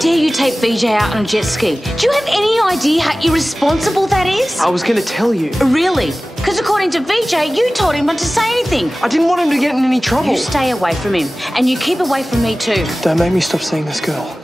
take VJ out on a jet ski. Do you have any idea how irresponsible that is? I was going to tell you. Really? Because according to VJ, you told him not to say anything. I didn't want him to get in any trouble. You stay away from him, and you keep away from me too. Don't make me stop seeing this girl.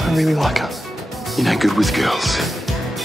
I really like her. You're no good with girls.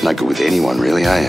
No good with anyone, really, are you?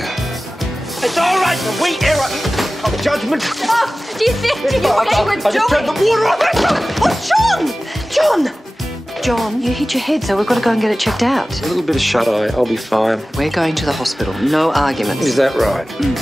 It's all right, the wee error of judgment. Oh, do you think you I, I, okay I with just turned the doing? water off. Oh, John! John! John, you hit your head, so we've got to go and get it checked out. A little bit of shut eye. I'll be fine. We're going to the hospital. No arguments. Is that right? Mm.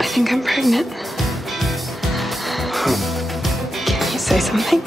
I think I'm pregnant. Can you say something?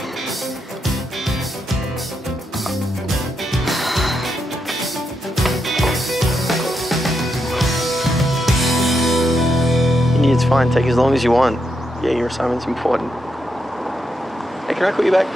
It's fine. Take as long as you want. Yeah, your assignment's important. Hey, can I call you back?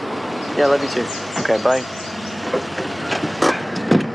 Yeah, I love you too. Okay, bye.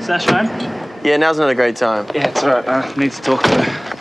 Sash home? Yeah, now's not a great time. Yeah, it's all right. I need to talk to her.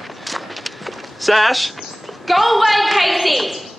Sash? Go away, Casey!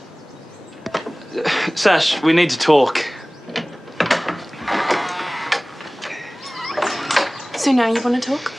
Sash, we need to talk. So now you want to talk?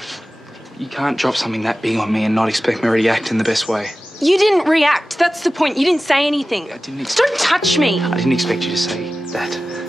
You can't drop something that big on me and not expect me to react in the best way. You didn't react. That's the point. You didn't say anything. I didn't ex- Don't touch me. I didn't expect you to say that.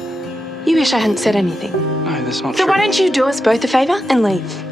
You wish I hadn't said anything. No, that's not So true. So why don't you do us both a favour and leave?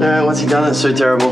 No, what's he done that's so terrible?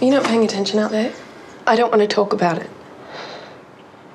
You're not paying attention out there. I don't want to talk about it.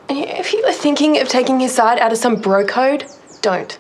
And if you are thinking of taking his side out of some bro code, don't.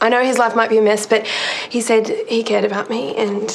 I know his life might be a mess, but he said he cared about me, and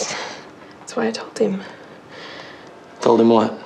that's why I told him. Told him what?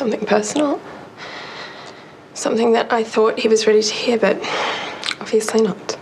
Something personal. Something that I thought he was ready to hear, but obviously not.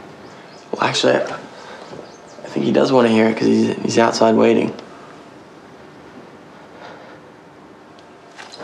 Well, actually, I, I think he does want to hear it because he's, he's outside waiting.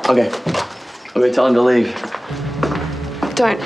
Okay. I'll go tell him to leave. Don't.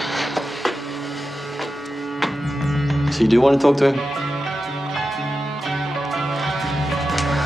So you do want to talk to him?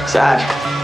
Sash.